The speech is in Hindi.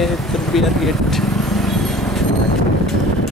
है त्रिपियर गेट